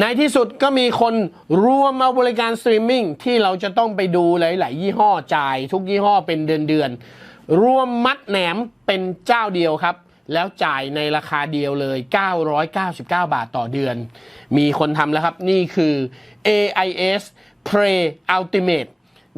ในที่สุดก็มีคนรวมเอาบริการสตรีมมิ่งที่เราจะต้องไปดูหลาย ๆ ยี่ห้อจ่าย ทุกยี่ห้อเป็นเดือนๆรวมมัดแหนมเป็นเจ้าเดียวครับ แล้วจ่ายในราคาเดียวเลย 999 บาทต่อเดือน มีคนทำแล้วครับนี่คือ AIS Play Ultimate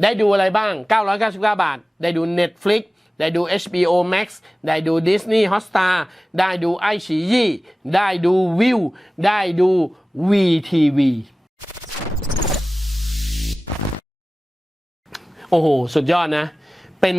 ได้ดูอะไรบ้าง 999 บาท ได้ดู Netflix ได้ดู HBO Max ได้ดู Disney Hotstar ได้ดูไอฉียี่ได้ดูวิวได้ดู VTV โอ้โห สุดยอดนะ เป็น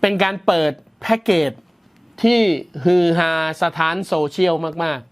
เป็นการเปิดแพ็กเกจที่ฮือฮาสถานโซเชียลมาก ๆ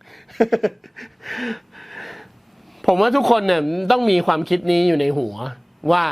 ผมว่าทุกคนเนี่ยต้องมีความคิดนี้อยู่ในหัวว่า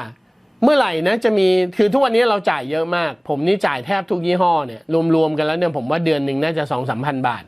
เมื่อไหร่นะจะมีคือทุกวันนี้เราจ่ายเยอะมาก ผมนี่จ่ายแทบทุกยี่ห้อเนี่ยรวมๆกันแล้วเนี่ยผมว่าเดือนหนึ่งน่าจะสองสามพันบาท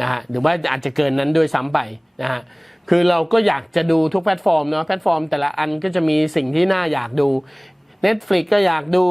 นะฮะหรือว่าอาจจะเกินนั้นด้วยซ้ำไปนะฮะคือเราก็อยากจะดูทุกแพลตฟอร์มเนาะแพลตฟอร์มแต่ละอันก็จะมีสิ่งที่น่าอยากดู Netflix ก็อยากดู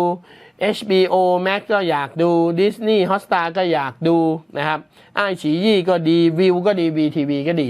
HBO Max ก็อยากดู Disney Hotstar ก็อยากดูนะครับไอฉียี่ก็ดีวิวก็ดี VTV ก็ดี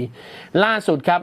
ล่าสุดครับ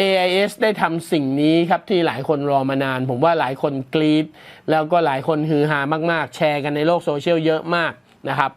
AIS ได้ทำสิ่งนี้ครับที่หลายคนรอมานาน ผมว่าหลายคนกรี๊ดแล้วก็หลายคนฮือฮามาก ๆ แชร์กันในโลกโซเชียลเยอะมากนะครับ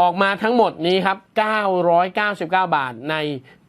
ออกมาทั้งหมดนี้ครับ 999 บาทใน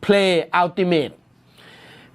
Play Ultimate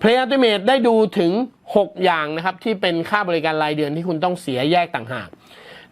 Play Ultimate ได้ดูถึง 6 อย่างนะครับ ที่เป็นค่าบริการรายเดือนที่คุณต้องเสียแยกต่างหาก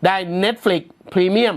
ได้ Netflix Premium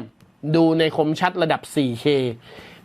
ดูในคมชัดระดับ 4K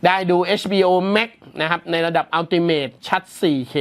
ได้ดู HBO Max นะครับในระดับ Ultimate ชัด 4K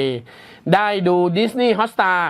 ได้ดู Disney Hotstar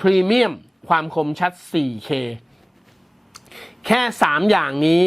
Premium ความคมชัด 4K แค่ 3 อย่างนี้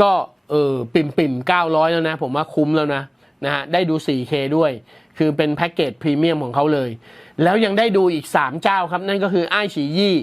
ก็เออปิ่มปิ่ม900 แล้วนะ ผมว่าคุ้มแล้วนะนะฮะได้ดู 4K ด้วย คือเป็นแพ็กเกจพรีเมียมของเขาเลย แล้วยังได้ดูอีก 3 เจ้าครับ นั่นก็คือไอฉียี่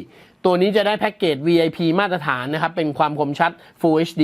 ตัวนี้จะได้แพ็กเกจ VIP มาตรฐานนะครับ เป็นความคมชัด Full HD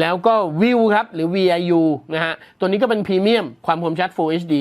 แล้วก็วิวครับ หรือ VIU นะฮะ ตัวนี้ก็เป็นพรีเมียมความคมชัด Full HD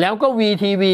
แล้วก็ VTV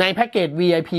ในแพ็กเกจ VIP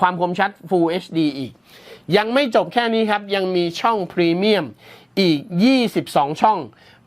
ความคมชัด Full HD อีก ยังไม่จบแค่นี้ครับ ยังมีช่องพรีเมียมอีก 22 ช่อง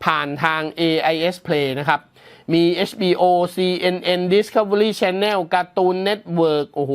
ผ่านทาง AIS Play นะครับ มี HBO CNN Discovery Channel Cartoon Network โอ้โห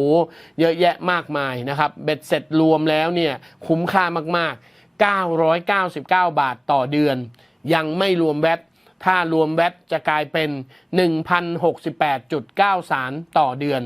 เยอะแยะมากมายนะครับ เบ็ดเสร็จรวมแล้วเนี่ย คุ้มค่ามาก ๆ 999 บาทต่อเดือน ยังไม่รวมแวตถ้ารวมแวตจะกลายเป็น 1,068.93 ต่อเดือน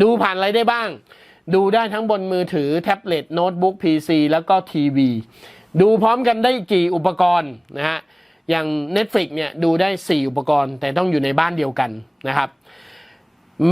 ดูผ่านอะไรได้บ้าง ดูได้ทั้งบนมือถือแท็บเล็ตโน้ตบุ๊ก PC แล้วก็ทีวี ดูพร้อมกันได้กี่อุปกรณ์นะฮะ อย่าง Netflix เนี่ยดูได้ 4 อุปกรณ์แต่ต้องอยู่ในบ้านเดียวกันนะครับ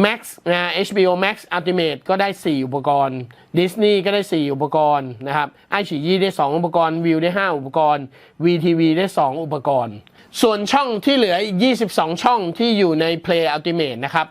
Max นะ HBO Max Ultimate ก็ได้ 4 อุปกรณ์ Disney ก็ได้ 4 อุปกรณ์นะครับไอฉียี่ได้ 2 อุปกรณ์ View ได้ 5 อุปกรณ์ VTV ได้ 2 อุปกรณ์ ส่วนช่องที่เหลืออีก 22 ช่องที่อยู่ใน Play Ultimate นะครับ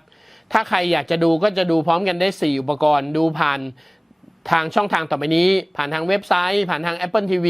ถ้าใครอยากจะดูก็จะดูพร้อมกันได้ 4 อุปกรณ์ ดูผ่านทางช่องทางต่อไปนี้ ผ่านทางเว็บไซต์ ผ่านทาง Apple TV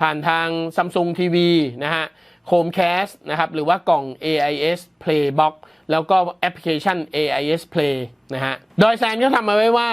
ผ่านทาง Samsung TV นะฮะ Chromecast นะครับหรือว่ากล่อง AIS Playbox แล้วก็แอปพลิเคชัน AIS Play นะฮะ โดยแซนก็ทำมาไว้ว่า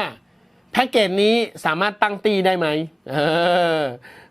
แพ็กเกจนี้สามารถตั้งตีได้ไหมเออ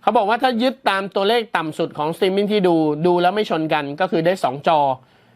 เขาบอกว่าถ้ายึดตามตัวเลขต่ำสุดของสตรีมมิ่งที่ดูดูแล้วไม่ชนกันก็คือได้ 2 จอ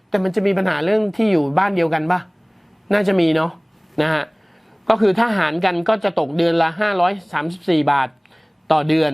แต่มันจะมีปัญหาเรื่องที่อยู่บ้านเดียวกันปะน่าจะมีเนาะนะฮะก็คือถ้าหารกันก็จะตกเดือนละ 534 บาทต่อเดือน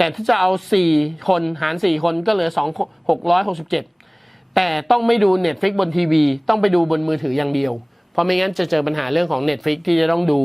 แต่ถ้าจะเอา 4 คนหาร 4 คนก็เหลือ 2 667 แต่ต้องไม่ดู Netflix บนทีวี ต้องไปดูบนมือถืออย่างเดียว เพราะไม่งั้นจะเจอปัญหาเรื่องของ Netflix ที่จะต้องดู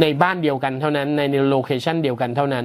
ในบ้านเดียวกันเท่านั้นในโลเคชันเดียวกันเท่านั้น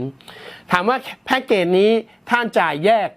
ถามว่าแพ็กเกจนี้ท่านจ่ายแยก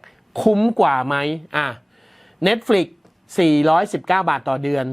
คุ้มกว่าไหมอะ Netflix 419 บาทต่อเดือน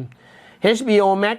HBO Max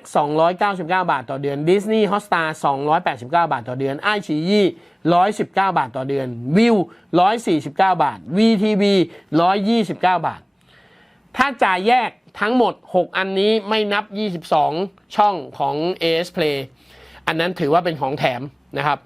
299 บาทต่อเดือน Disney Hotstar 289 บาทต่อเดือน i อ i 119 บาทต่อเดือน View 149 บาท VTV 129 บาท ถ้าจ่ายแยกทั้งหมด 6 อันนี้ไม่นับ 22 ช่องของ AS Play อันนั้นถือว่าเป็นของแถมนะครับ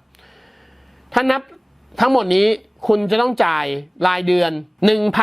ถ้านับทั้งหมดนี้คุณจะต้องจ่ายรายเดือน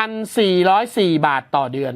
1,404 บาทต่อเดือน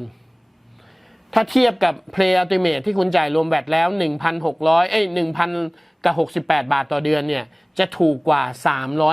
ถ้าเทียบกับ Play Ultimate ที่คุณจ่ายรวมแบตแล้ว 1,600 เอ้ย1,000 กับ 68 บาทต่อเดือนเนี่ย จะถูกกว่า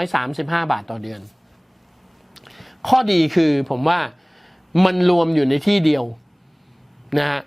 335 บาทต่อเดือน ข้อดีคือผมว่ามันรวมอยู่ในที่เดียวนะฮะ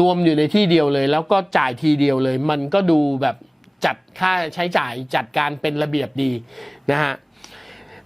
รวมอยู่ในที่เดียวเลย แล้วก็จ่ายทีเดียวเลย มันก็ดูแบบจัดค่าใช้จ่ายจัดการเป็นระเบียบดีนะฮะ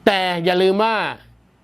แต่อย่าลืมว่า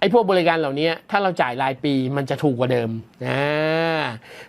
ไอ้พวกบริการเหล่านี้ถ้าเราจ่ายรายปีมันจะถูกกว่าเดิมนะ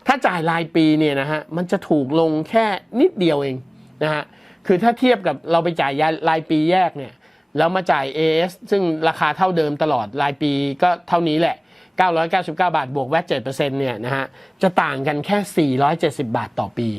ถ้าจ่ายรายปีเนี่ยนะฮะมันจะถูกลงแค่นิดเดียวเองนะฮะคือถ้าเทียบกับเราไปจ่ายรายปีแยกเนี่ยแล้วมาจ่าย AS ซึ่งราคาเท่าเดิมตลอดรายปีก็เท่านี้แหละ 999 บาท บวกแวต7%เนี่ยนะฮะจะต่างกันแค่ 470 บาทต่อปี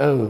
เออ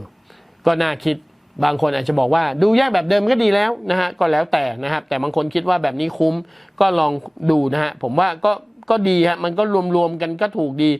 ก็น่าคิด บางคนอาจจะบอกว่าดูแยกแบบเดิมก็ดีแล้วนะฮะก็แล้วแต่นะครับ แต่บางคนคิดว่าแบบนี้คุ้มก็ลองดูนะฮะผมว่าก็ก็ดีฮะมันก็รวมๆกันก็ถูกดี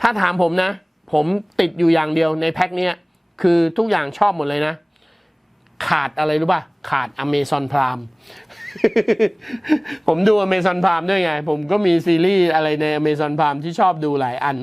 ถ้าถามผมนะ ผมติดอยู่อย่างเดียวในแพ็คเนี้ยคือทุกอย่างชอบหมดเลยนะ ขาดอะไรรู้ป่ะ ขาด Amazon Prime ผมดู Amazon Prime ด้วยไง ผมก็มีซีรีส์อะไรใน Amazon Prime ที่ชอบดูหลายอัน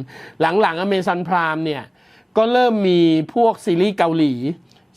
หลังๆ Amazon Prime เนี่ย ก็เริ่มมีพวกซีรีส์เกาหลี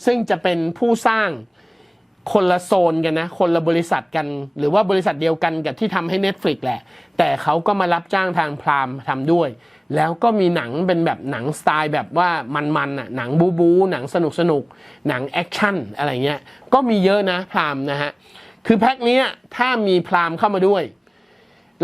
ซึ่งจะเป็นผู้สร้างคนละโซนกันนะ คนละบริษัทกัน หรือว่าบริษัทเดียวกันกับที่ทำให้ Netflix แหละ แต่เขาก็มารับจ้างทางพรามทำด้วย แล้วก็มีหนังเป็นแบบหนังสไตล์แบบว่ามันๆอะหนังบูบู หนังสนุกสนุกหนังแอคชั่นอะไรเงี้ย ก็มีเยอะนะพรามนะฮะ คือแพ็คนี้ถ้ามีพรามเข้ามาด้วย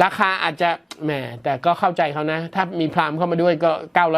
ราคาอาจจะ แหมแต่ก็เข้าใจเขานะ ถ้ามีพรามเข้ามาด้วยก็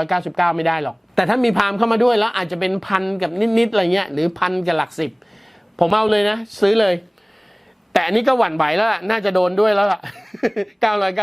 999 ไม่ได้หรอก แต่ถ้ามีพรามเข้ามาด้วยแล้วอาจจะเป็นพันกับนิดๆอะไรเงี้ยหรือพันกับหลักสิบผมเอาเลยนะ ซื้อเลย แต่อันนี้ก็หวั่นไหวแล้วล่ะน่าจะโดนด้วยแล้วล่ะ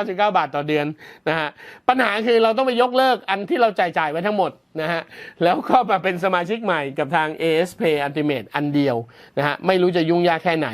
999 บาทต่อเดือนนะฮะปัญหาคือเราต้องไปยกเลิกอันที่เราจ่ายจ่ายไว้ทั้งหมดนะฮะแล้วก็มาเป็นสมาชิกใหม่กับทาง AS Pay Ultimate อันเดียวนะฮะไม่รู้จะยุ่งยากแค่ไหน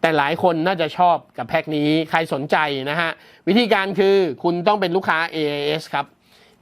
แต่หลายคนน่าจะชอบกับแพ็คนี้ใครสนใจนะฮะวิธีการคือคุณต้องเป็นลูกค้า A.S. ครับ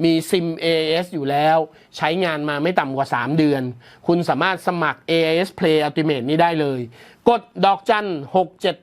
มีซิม AAS อยู่แล้ว ใช้งานมาไม่ต่ำกว่า 3 เดือน คุณสามารถสมัคร AAS Play Ultimate นี้ได้เลย กดดอกจัน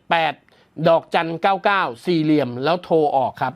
678 ดอกจัน 99 สี่เหลี่ยมแล้วโทรออกครับ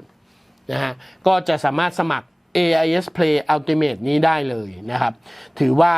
นะฮะก็จะสามารถสมัคร AIS Play Ultimate นี้ได้เลยนะครับ ถือว่า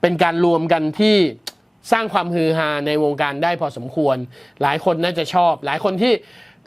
เป็นการรวมกันที่สร้างความฮือฮาในวงการได้พอสมควร หลายคนน่าจะชอบ หลายคนที่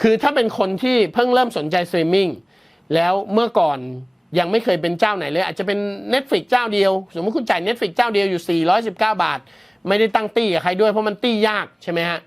คือถ้าเป็นคนที่เพิ่งเริ่มสนใจสตรีมมิ่งแล้วเมื่อก่อนยังไม่เคยเป็นเจ้าไหนเลย อาจจะเป็น Netflix เจ้าเดียว สมมติคุณจ่าย Netflix เจ้าเดียวอยู่ 419 บาท ไม่ได้ตั้งตี้กับใครด้วยเพราะมันตี้ยากใช่ไหมฮะ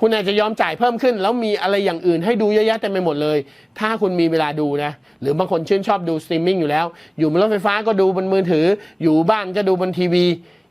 คุณอาจจะยอมจ่ายเพิ่มขึ้น แล้วมีอะไรอย่างอื่นให้ดูเยอะแยะเต็มไปหมดเลย ถ้าคุณมีเวลาดูนะ หรือบางคนชื่นชอบดูสตรีมมิ่งอยู่แล้ว อยู่บนรถไฟฟ้าก็ดูบนมือถือ อยู่บ้านก็ดูบนทีวี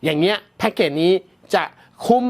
อย่างเงี้ยแพ็กเกจนี้จะคุ้ม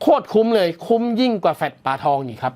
โคตรคุ้มเลยคุ้มยิ่งกว่าแฟตปลาทองอีกครับ